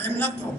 jdem na to.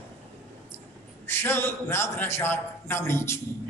Šel nádražák na mlíčí.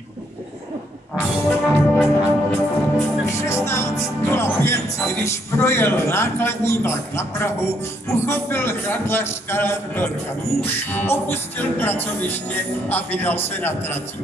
16.05, když projel nákladní vlak na Prahu, uchopil hradlař Karolka muž, opustil pracoviště a vydal se na trati.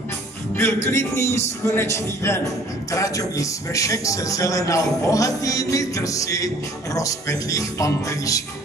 Byl klidný slunečný den, traťový svršek se zelenal bohatými trsy rozpedlých pampelišků.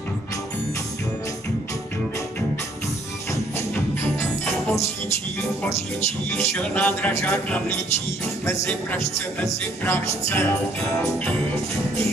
Poříčí, poříčí, šel na mlíčí, mezi pražce, mezi pražce.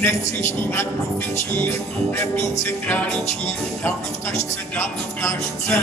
Nechci štívat profičí, nepíce králičí, dávno v tašce, dávno v tašce.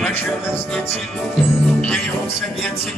Na železnici dějou se věci,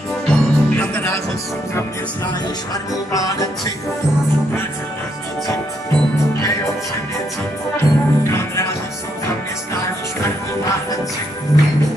na dráze jsou zaměstnání švarní mládenci. Na železnici dějou se věci, na dráze jsou zaměstnání švarní mládenci.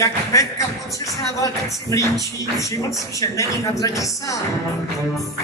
Jak Pekka potřesával si mlíčí, všiml si, že není na trati sám.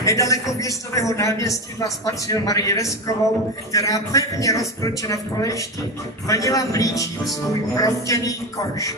Nedaleko městového náměstí vás spatřil Marii Reskovou, která pevně rozkročena v kolešti, plnila mlíčím svůj proutěný koš.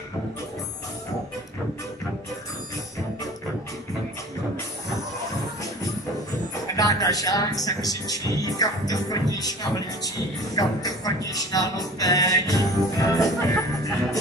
Nádažák se křičí, kam to chodíš na mlíčí, kam to chodíš na lupeň.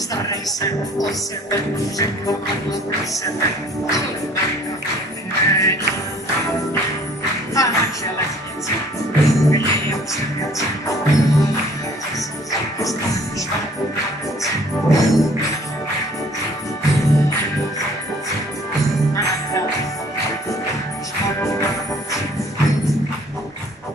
Starej se o sebe, řekl Adla pro sebe, ale není. A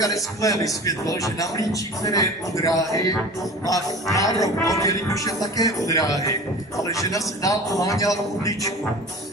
Berka Reskle vysvětlil, že na mlíčí, které je u dráhy, má nádrou od, jelikož je také u dráhy, ale žena se dál oháněla kudličku.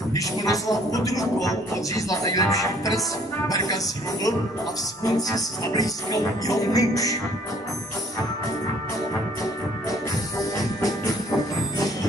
Když mu nesla pod rukou, odřízla nejlepší trs, Berka si mluvil a v slunci zablízkal jeho nůž.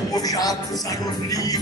Požád za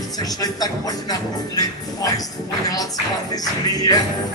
chceš-li tak pojď na kudli, a jste poňácká smíje.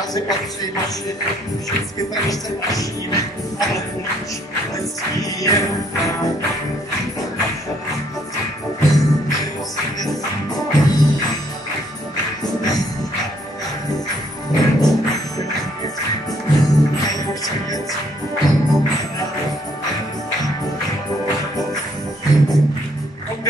Jazy patří mašiny, vždycky tak se mašíme, ale už lesní je.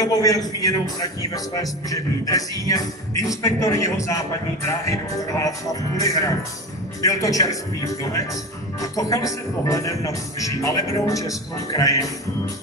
Obdobou je zmíněnou tratí ve své služební drezíně inspektor jeho západní dráhy dr. Václav Kulihra. Byl to čerstvý vdovec a kochal se pohledem na tuži malebnou českou krajinu.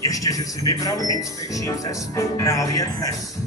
Ještě, že si vybral inspekční cestu právě dnes.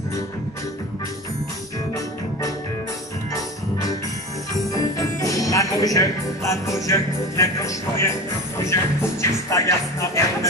Na kože, na kože, nedošlo je, protože čistá jasna měl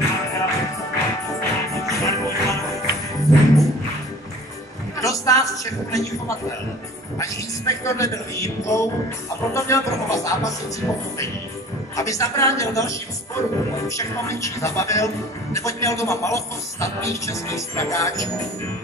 Kdo z nás Čechů není chovatel? Ani inspektor nebyl výjimkou a proto měl pro oba zápasící pochopení. Aby zabránil dalším sporům, všechno menší zabavil, neboť měl doma malochost statných českých strakáčů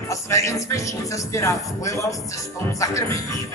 a své inspekční cesty rád spojoval s cestou za krmením.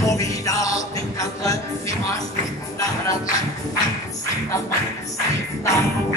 Povídá ty katle, ty máš na hradle, si tam, si tam.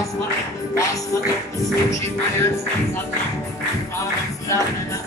Pásma, pásma, to služíme, jsem za to, máme správně na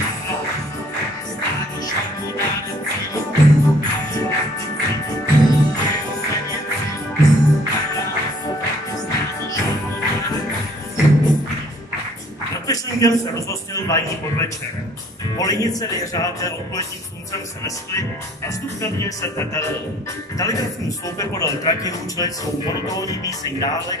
Trpěšníkem se rozhostil bají podvečer. Polinice vyhřáté odpoledním sluncem se neskly a stupňovně se tetelil. Telegrafní sloupy podél trati hůčili svou monotónní píseň dálek,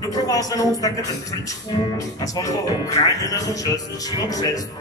doprovázenou staketem křličků a zvonkovou chráněného železničního přejezdu.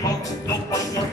to dopadlo,